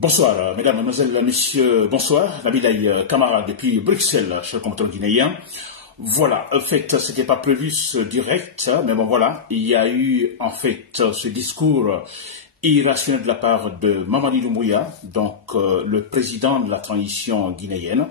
Bonsoir, mesdames, mademoiselles, messieurs, bonsoir. Nabilaï Camara depuis Bruxelles, cher compatriote guinéen. Voilà, en fait, c'était pas prévu ce direct, mais bon voilà, il y a eu en fait ce discours irrationnel de la part de Mamadi Doumbouya, donc euh, le président de la transition guinéenne.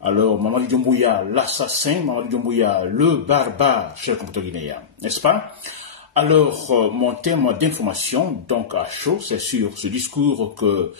Alors, Mamadi Doumbouya, l'assassin, Mamadi Doumbouya, le barbare, cher compatriote guinéen, n'est-ce pas? Alors, euh, mon thème d'information, donc à chaud, c'est sur ce discours que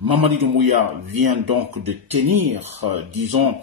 Mamadi Doumbouya vient donc de tenir, euh, disons,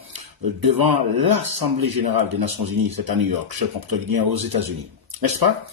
euh, devant l'Assemblée générale des Nations Unies, c'est à New York, chez le aux États-Unis. N'est-ce pas?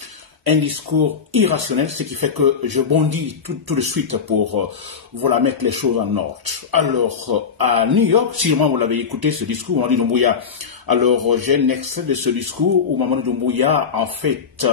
Un discours irrationnel, ce qui fait que je bondis tout, de suite pour voilà, mettre les choses en ordre. Alors, à New York, sûrement vous l'avez écouté, ce discours, Mamadi Doumbouya. Alors, j'ai un extrait de ce discours où Mamadi Doumbouya, en fait,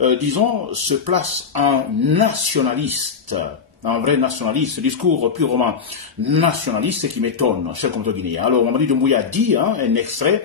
euh, disons, se place en nationaliste, un vrai nationaliste, ce discours purement nationaliste qui m'étonne, cher compte guinéen. Alors, Mamadi Doumbouya dit, hein, un extrait,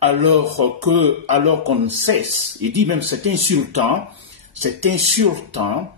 alors que, alors qu'on cesse, il dit même c'est insultant, c'est insultant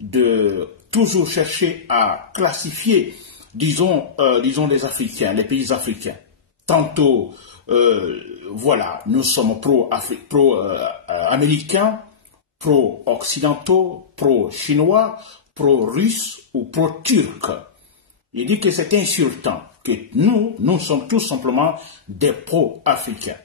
de toujours chercher à classifier, disons, euh, les Africains, les pays africains. Tantôt, euh, voilà, nous sommes pro-américains, pro, pro-occidentaux, pro-chinois, pro-russes ou pro-turcs. Il dit que c'est insultant, que nous, nous sommes tout simplement des pro-africains.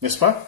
N'est-ce pas?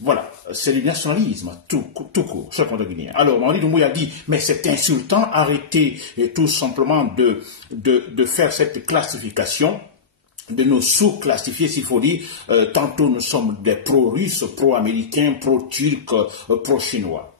Voilà, c'est le nationalisme, tout, tout court, ce qu'on Guinée. Alors, Mamadou Doumbouya dit, mais c'est insultant, arrêtez tout simplement de, de, de faire cette classification de nous sous-classifier, s'il faut dire, euh, tantôt nous sommes des pro-russes, pro-américains, pro-turcs, euh, pro-chinois.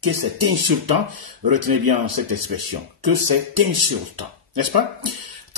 Que c'est insultant, retenez bien cette expression, que c'est insultant, n'est-ce pas?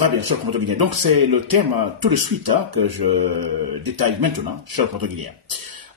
Très bien, cher Guinéen. Donc c'est le thème euh, tout de suite hein, que je détaille maintenant, cher Guinéen.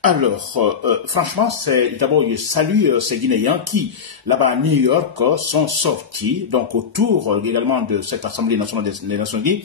Alors, euh, euh, franchement, c'est d'abord je salue ces Guinéens qui, là-bas à New York, sont sortis, donc autour également de cette Assemblée nationale des, Nations Unies,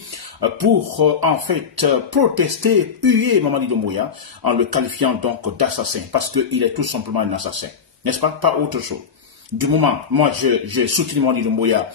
pour en fait protester, huer Mamadi Doumbouya en le qualifiant donc d'assassin, parce qu'il est tout simplement un assassin, n'est-ce pas? Pas autre chose. Du moment, moi j'ai soutenu Mamadi Doumbouya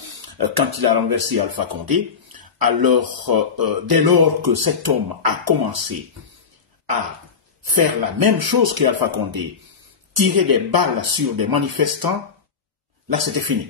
quand il a renversé Alpha Condé, alors dès lors que cet homme a commencé à faire la même chose qu'Alpha Condé, tirer des balles sur des manifestants, là c'était fini.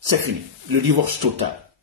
C'est fini. Le divorce total.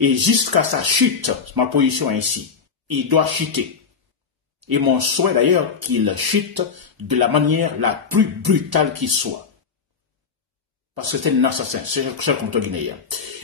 Et jusqu'à sa chute, ma position est ainsi. Il doit chuter. Et mon souhait d'ailleurs qu'il chute de la manière la plus brutale qui soit. Parce que c'est un assassin, c'est cher contre guinéen.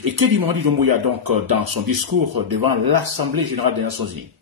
Et dit Mamadi Doumbouya donc dans son discours devant l'Assemblée générale des Nations Unies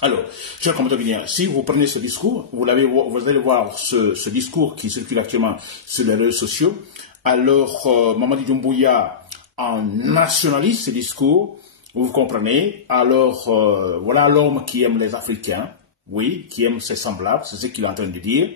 alors, chers compatriotes si vous prenez ce discours, vous, allez voir ce, discours qui circule actuellement sur les réseaux sociaux. Alors, euh, Mamadi Doumbouya, en nationaliste ce discours, vous comprenez. Alors, euh, voilà l'homme qui aime les Africains, oui, qui aime ses semblables, c'est ce qu'il est en train de dire.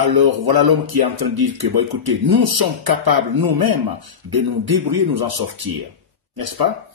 Alors, voilà l'homme qui est en train de dire que, bon, écoutez, nous sommes capables nous-mêmes de nous débrouiller, nous en sortir. N'est-ce pas?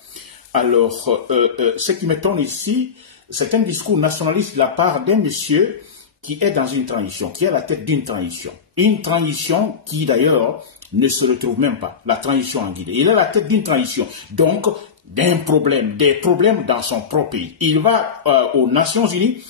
Alors, euh, ce qui m'étonne ici, c'est un discours nationaliste de la part d'un monsieur qui est dans une transition, qui est à la tête d'une transition. Une transition qui d'ailleurs ne se retrouve même pas, la transition en Guinée. Il est à la tête d'une transition, donc d'un problème, des problèmes dans son propre pays. Il va euh, aux Nations Unies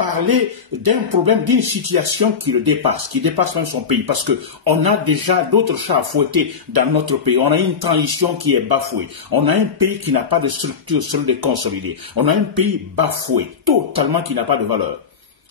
parler d'un problème, d'une situation qui le dépasse, qui dépasse même son pays, parce qu'on a déjà d'autres chats à fouetter dans notre pays. On a une transition qui est bafouée. On a un pays qui n'a pas de structure solide consolidée. On a un pays bafoué, totalement qui n'a pas de valeur.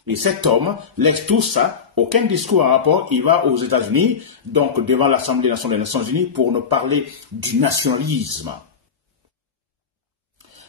Et cet homme laisse tout ça, aucun discours en rapport, il va aux États-Unis, donc devant l'Assemblée nationale des Nations Unies, pour nous parler du nationalisme.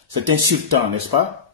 C'est insultant, n'est-ce pas?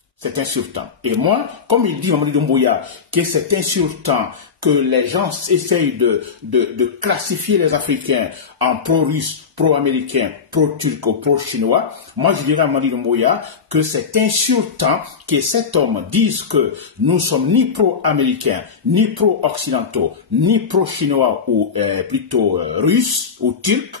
C'est insultant. Et moi, comme il dit Mamadou Doumbouya, que c'est insultant que les gens essayent de, de, classifier les Africains en pro-russes, pro-américains, pro-turcs pro-chinois, moi je dirais à Mamadou Doumbouya que c'est insultant que cet homme dise que nous sommes ni pro-américains, ni pro-occidentaux, ni pro-chinois ou euh, plutôt euh, russes ou turcs,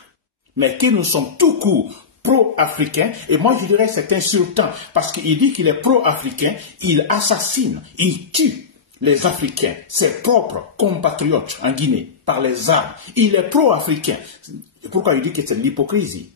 mais que nous sommes tout court pro-africain, et moi je dirais c'est insultant, parce qu'il dit qu'il est pro-africain, il assassine, il tue les Africains, ses propres compatriotes en Guinée, par les armes. Il est pro-africain. Pourquoi il dit que c'est de l'hypocrisie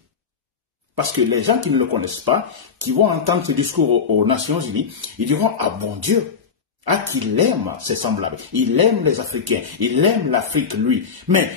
Parce que les gens qui ne le connaissent pas, qui vont entendre ce discours aux, Nations Unies, ils diront Ah bon Dieu, ah qu'il aime ses semblables, il aime les Africains, il aime l'Afrique lui. Mais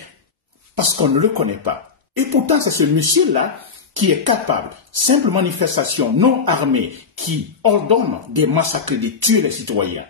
parce qu'on ne le connaît pas. Et pourtant, c'est ce monsieur-là qui est capable, simple manifestation non armée, qui ordonne des massacres, de tuer les citoyens.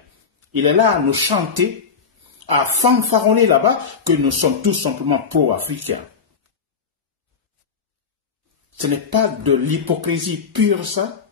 Il est là à nous chanter, à fanfaronner là-bas que nous sommes tout simplement pro-africains. Ce n'est pas de l'hypocrisie pure, ça.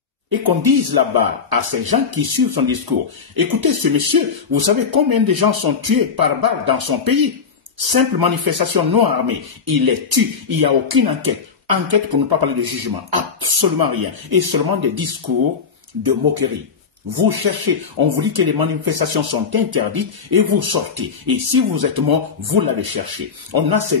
Et qu'on dise là-bas à ces gens qui suivent son discours, écoutez ce monsieur, vous savez combien de gens sont tués par balle dans son pays? Simple manifestation non armée, il les tue, il n'y a aucune enquête. Enquête pour ne pas parler de jugement, absolument rien. Et seulement des discours de moquerie. Vous cherchez, on vous dit que les manifestations sont interdites et vous sortez. Et si vous êtes mort, vous l'allez chercher. On a ces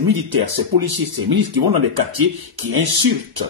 militaires, ces policiers, ces ministres qui vont dans les quartiers, qui insultent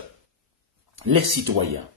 les citoyens,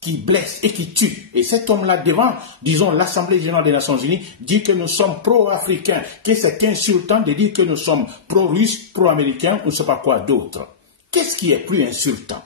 qui blessent et qui tuent. Et cet homme-là, devant, disons, l'Assemblée générale des Nations Unies, dit que nous sommes pro-africains, que c'est insultant de dire que nous sommes pro-russes, pro-américains, ou ne sais pas quoi d'autre. Qu'est-ce qui est plus insultant?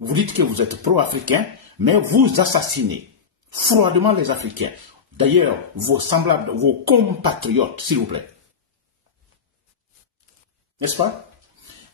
Vous dites que vous êtes pro-africain, mais vous assassinez froidement les Africains. D'ailleurs, vos semblables, vos compatriotes, s'il vous plaît. N'est-ce pas?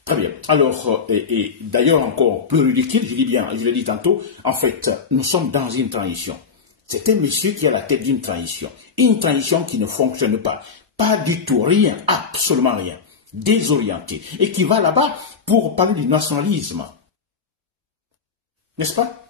Très bien. Alors, euh, et, d'ailleurs encore plus ridicule, je dis bien, je l'ai dit tantôt, en fait, nous sommes dans une transition. C'est un monsieur qui a la tête d'une transition. Une transition qui ne fonctionne pas. Pas du tout, rien, absolument rien. Désorienté. Et qui va là-bas pour parler du nationalisme. N'est-ce pas?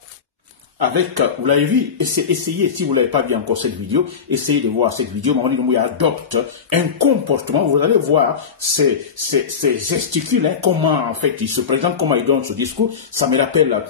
Avec, vous l'avez vu, essayez, si vous n'avez pas vu encore cette vidéo, essayez de voir cette vidéo. Mamadi Doumbouya adopte un comportement, vous allez voir ces, gesticules, hein, comment en fait il se présente, comment il donne ce discours. Ça me rappelle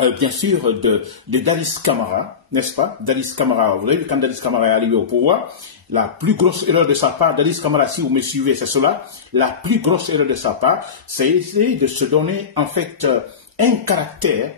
euh, bien sûr de, Dalis Kamara, n'est-ce pas? Dalis Kamara, vous vu quand Dalis Kamara est arrivé au pouvoir, la plus grosse erreur de sa part, Dalis Kamara, si vous me suivez, c'est cela, la plus grosse erreur de sa part, c'est essayer de se donner en fait euh, un caractère,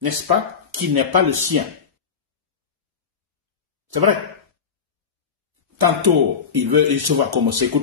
n'est-ce pas qui n'est pas le sien. C'est vrai. Tantôt, il, se voit comme Sekou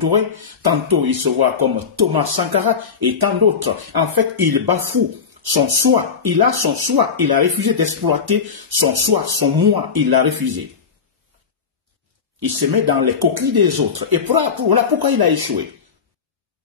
tantôt il se voit comme Thomas Sankara et tant d'autres. En fait, il bafoue son soi. Il a son soi. Il a refusé d'exploiter son soi, son moi. Il l'a refusé. Il se met dans les coquilles des autres. Et voilà pourquoi il a échoué.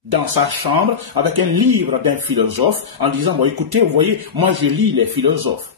Dans sa chambre, avec un livre d'un philosophe, en disant, bon, écoutez, vous voyez, moi je lis les philosophes.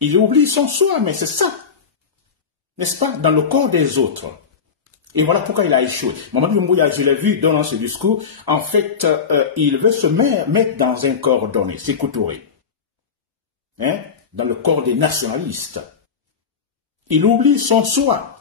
Il oublie son soi, mais c'est ça. N'est-ce pas? Dans le corps des autres. Et voilà pourquoi il a échoué. Mamadou Mbouya, je l'ai vu dans ce discours, en fait, euh, il veut se mettre dans un corps donné, c'est Coutouré. Hein? Dans le corps des nationalistes. Il oublie son soi.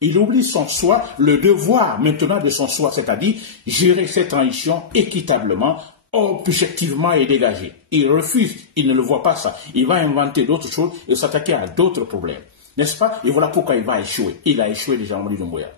Il oublie son soi, le devoir maintenant de son soi, c'est-à-dire gérer cette transition équitablement objectivement est dégagé. Il refuse, il ne le voit pas ça. Il va inventer d'autres choses et s'attaquer à d'autres problèmes. N'est-ce pas? Et voilà pourquoi il va échouer. Il a échoué déjà, Mamadou Doumbouya.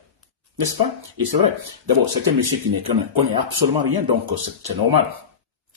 N'est-ce pas? Et c'est vrai. D'abord, c'est un monsieur qui ne connaît absolument rien, donc c'est normal.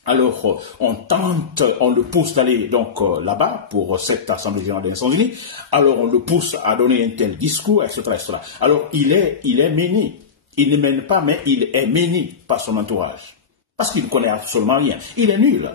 Alors, euh, on tente, on le pousse d'aller donc euh, là-bas pour cette Assemblée générale des Nations Unies. Alors, on le pousse à donner un tel discours, etc., etc. Alors, il est, il est mené. Il ne mène pas, mais il est mené par son entourage. Parce qu'il ne connaît absolument rien. Il est nul.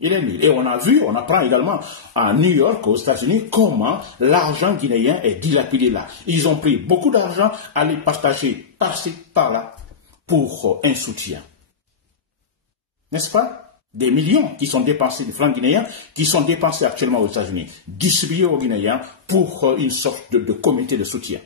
Il est nul. Et on a vu, on apprend également à New York, aux États-Unis, comment l'argent guinéen est dilapidé là. Ils ont pris beaucoup d'argent à les partager par-ci, par-là, pour un soutien. N'est-ce pas? Des millions qui sont dépensés, des francs guinéens, qui sont dépensés actuellement aux États-Unis, distribués aux Guinéens pour une sorte de, comité de soutien.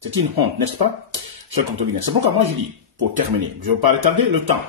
C'est une honte, n'est-ce pas? C'est pourquoi moi je dis, pour terminer. Je ne veux pas retarder le temps.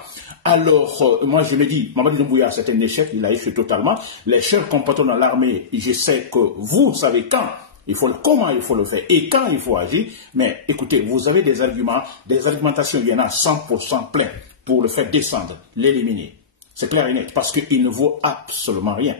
Alors, euh, moi je le dis, Mamadou Doumbouya, c'est un échec, il a échoué totalement. Les chers compatriotes dans l'armée, je sais que vous savez quand il faut le, comment il faut le faire et quand il faut agir. Mais écoutez, vous avez des arguments, des argumentations, il y en a 100% plein pour le faire descendre, l'éliminer. C'est clair et net, parce qu'il ne vaut absolument rien.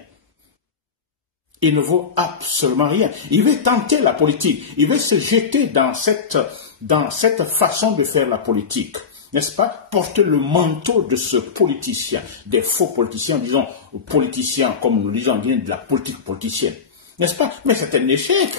Il ne vaut absolument rien. Il veut tenter la politique. Il veut se jeter dans cette dans cette façon de faire la politique, n'est-ce pas, porter le manteau de ce politicien, des faux politiciens, disons politiciens, comme nous disons de la politique politicienne. N'est-ce pas? Mais c'est un échec.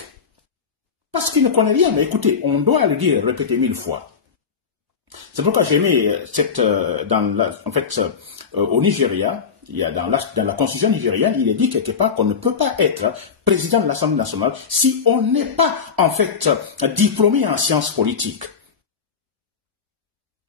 Parce qu'il ne connaît rien. Mais écoutez, on doit le dire, répéter mille fois. C'est pourquoi j'ai aimé euh, cette, euh, dans en fait, euh, au Nigeria, il y a dans la, constitution nigérienne, il est dit quelque part qu'on ne peut pas être président de l'Assemblée nationale si on n'est pas, en fait, diplômé en sciences politiques.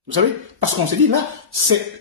Vous savez Parce qu'on s'est dit là,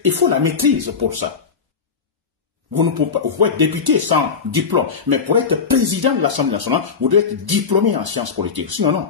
il faut la maîtrise pour ça. Vous ne pouvez pas, être député sans diplôme, mais pour être président de l'Assemblée nationale, vous devez être diplômé en sciences politiques. Sinon, non.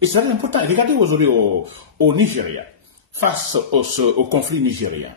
Et c'est important. Regardez aujourd'hui au, au, Nigeria, face au, conflit nigérien.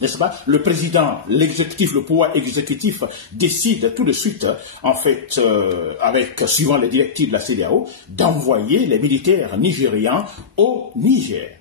N'est-ce pas? Le président, l'exécutif, le pouvoir exécutif décide tout de suite, en fait, euh, avec suivant les directives de la CDAO, d'envoyer les militaires nigérians au Niger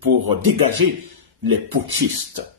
pour dégager les putschistes.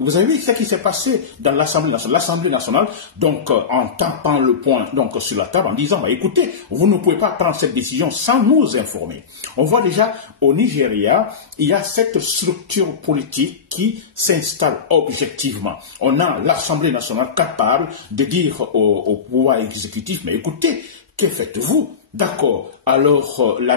Vous avez vu ce qui s'est passé dans l'Assemblée nationale. L'Assemblée nationale, donc, euh, en tapant le point donc, sur la table, en disant, bah, écoutez, vous ne pouvez pas prendre cette décision sans nous informer. On voit déjà au Nigeria, il y a cette structure politique qui s'installe objectivement. On a l'Assemblée nationale capable de dire au, au pouvoir exécutif, mais écoutez, que faites-vous? D'accord, alors euh, la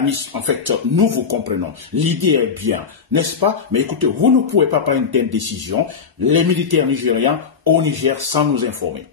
mission, en fait, nous vous comprenons. L'idée est bien, n'est-ce pas? Mais écoutez, vous ne pouvez pas prendre une telle décision, les militaires nigériens au Niger, sans nous informer.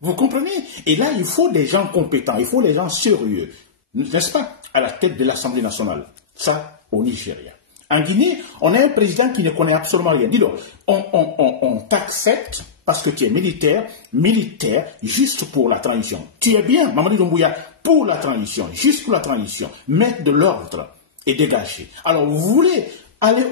Vous comprenez? Et là, il faut des gens compétents, il faut des gens sérieux, n'est-ce pas? À la tête de l'Assemblée nationale. Ça, au Nigeria. En Guinée, on a un président qui ne connaît absolument rien. Dis-donc, on, on, on, t'accepte parce que tu es militaire, militaire, juste pour la transition. Tu es bien, Mamadi Doumbouya, pour la transition, juste pour la transition, mettre de l'ordre et dégager. Alors vous voulez aller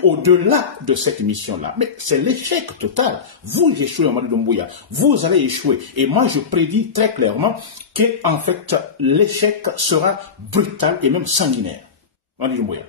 au-delà de cette mission-là. Mais c'est l'échec total. Vous échouez, Mamadi Doumbouya. Vous allez échouer. Et moi, je prédis très clairement que, en fait, l'échec sera brutal et même sanguinaire. Mamadi Doumbouya.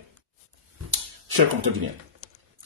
Chers compatriotes guinéens.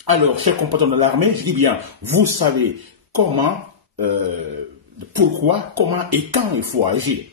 Alors, chers compatriotes de l'armée, je dis bien, vous savez comment, euh, pourquoi, comment et quand il faut agir.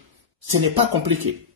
Ce n'est pas compliqué.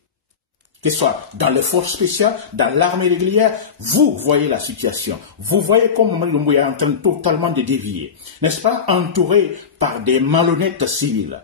Que ce soit dans les forces spéciales, dans l'armée régulière, vous voyez la situation. Vous voyez comment Mamadi est en train totalement de dévier. N'est-ce pas? Entouré par des malhonnêtes civils.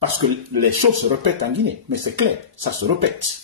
Parce que les choses se répètent en Guinée. Mais c'est clair, ça se répète.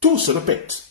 Tout se répète.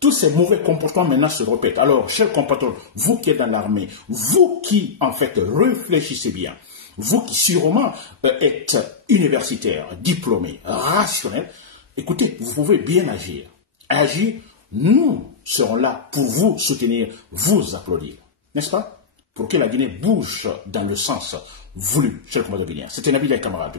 Tous ces mauvais comportements maintenant se répètent. Alors, chers compatriotes, vous qui êtes dans l'armée, vous qui, en fait, réfléchissez bien, vous qui sûrement euh, êtes universitaire, diplômé, rationnel, écoutez, vous pouvez bien agir. Agir, nous serons là pour vous soutenir, vous applaudir. N'est-ce pas? Pour que la Guinée bouge dans le sens voulu, chers compatriotes guinéens. C'était Nabil camarade de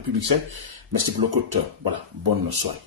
Public Merci pour le Voilà, bonne soirée.